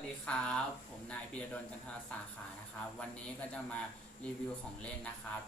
วัสดีครับ ผมนายพีรดลจันทรสาขานะครับ วันนี้ก็จะมารีวิวของเล่นนะครับ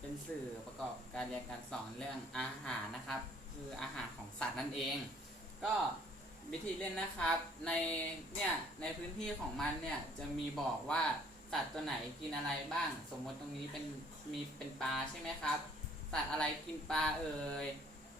เป็นสื่อประกอบการเรียนการสอนเรื่องอาหารนะครับ คืออาหารของสัตว์นั่นเอง ก็วิธีเล่นนะครับ ในเนี่ยในพื้นที่ของมันเนี่ยจะมีบอกว่าสัตว์ตัวไหนกินอะไรบ้าง สมมติตรงนี้เป็นมีเป็นปลาใช่ไหมครับ สัตว์อะไรกินปลาเอ่ย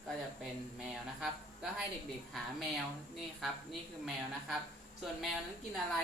ก็จะเป็นแมวนะครับ ก็ให้เด็กๆหาแมวนี่ครับ นี่คือแมวนะครับ ส่วนแมวนั้นกินอะไร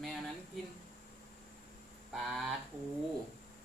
แมวนั้นกินปลาทู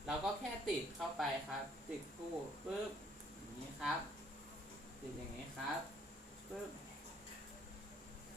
เราก็แค่ติดเข้าไปครับ ติดคู่ปึ๊บอย่างนี้ครับ ติดอย่างนี้ครับปึ๊บ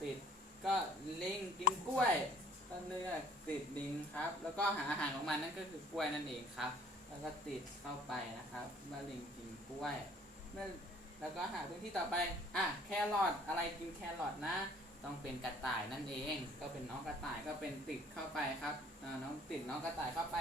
ติดก็ลิงกินกล้วยก็เลือกติดลิงครับ แล้วก็หาอาหารของมันนั่นก็คือกล้วยนั่นเองครับ แล้วก็ติดเข้าไปนะครับเมื่อลิงกินกล้วยเมื่อแล้วก็หาพื้นที่ต่อไป อะ แครอท อะไรกินแครอทนะ ต้องเป็นกระต่ายนั่นเอง ก็เป็นน้องกระต่ายก็เป็นติดเข้าไปครับน้องติดน้องกระต่ายเข้าไป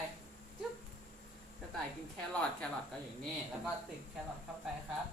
จุ๊บกระต่ายกินแครอทแครอทก็อย่างนี้ แล้วก็ติดแครอทเข้าไปครับ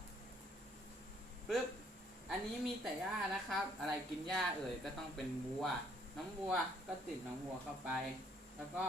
ปึ๊บอันนี้มีแต่หญ้านะครับ อะไรกินหญ้าเอ่ยก็ต้องเป็นวัว น้องวัวก็ติดน้องวัวเข้าไป แล้วก็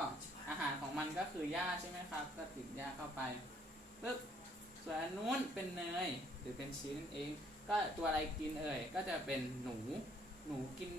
อาหารของมันก็คือหญ้าใช่ไหมครับ ก็ติดหญ้าเข้าไปปึ๊บส่วนนนู้นเป็นเนยหรือเป็นชีสนั่นเอง ก็ตัวอะไรกินเอ่ยก็จะเป็นหนู หนูกิน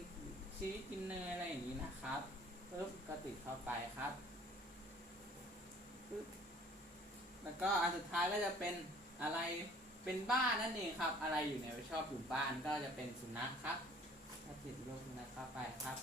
ชีสกินเนยอะไรอย่างนี้นะครับปึ๊บก็ติดเข้าไปครับปึ๊บแล้วก็อันสุดท้ายก็จะเป็นอะไรเป็นบ้านนั่นเองครับ อะไรอยู่ในชอบอยู่บ้านก็จะเป็นสุนัขครับก็ติดรูปสุนัขเข้าไปครับ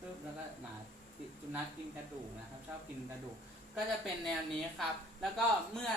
ปึ๊บแล้วก็หมาสุนัขกินกระดูกนะครับ ชอบกินกระดูก ก็จะเป็นแนวนี้ครับ แล้วก็เมื่อ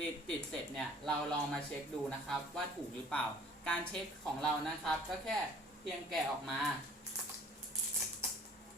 ติดติดเสร็จเนี่ย เราลองมาเช็คดูนะครับ ว่าถูกหรือเปล่า การเช็คของเรานะครับ ก็แค่เพียงแกะออกมา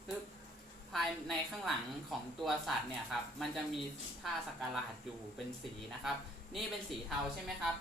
ปึ๊บภายในข้างหลังของตัวสัตว์เนี่ยครับ มันจะมีผ้าสักการะอยู่เป็นสีนะครับ นี่เป็นสีเทาใช่ไหมครับ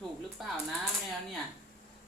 ถูกหรือเปล่านะแมวเนี่ย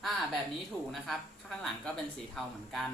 อ่าแบบนี้ถูกนะครับ ข้างหลังก็เป็นสีเทาเหมือนกัน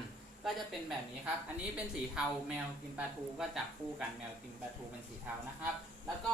ก็จะเป็นแบบนี้ครับ อันนี้เป็นสีเทาแมวกินปลาทูก็จับคู่กันแมวกินปลาทูเป็นสีเทานะครับ แล้วก็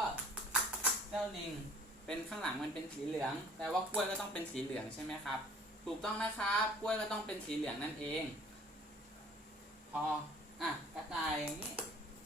เจ้าลิงเป็นข้างหลังมันเป็นสีเหลือง แต่ว่ากล้วยก็ต้องเป็นสีเหลืองใช่ไหมครับ ถูกต้องนะครับ กล้วยก็ต้องเป็นสีเหลืองนั่นเอง พอ อะ กระต่ายอย่างนี้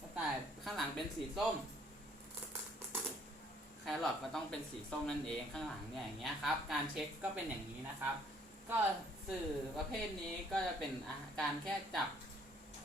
กระต่ายข้างหลังเป็นสีส้ม แครอทก็ต้องเป็นสีส้มนั่นเอง ข้างหลังเนี่ยอย่างเงี้ยครับ การเช็คก็เป็นอย่างนี้นะครับ ก็สื่อประเภทนี้ก็จะเป็นอาการแค่จับ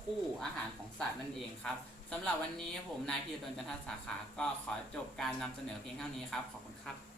คู่อาหารของสัตว์นั่นเองครับสำหรับวันนี้ผมนายพีรดลจันทสาขา ก็ขอจบการนำเสนอเพียงเท่านี้ครับ ขอบคุณครับ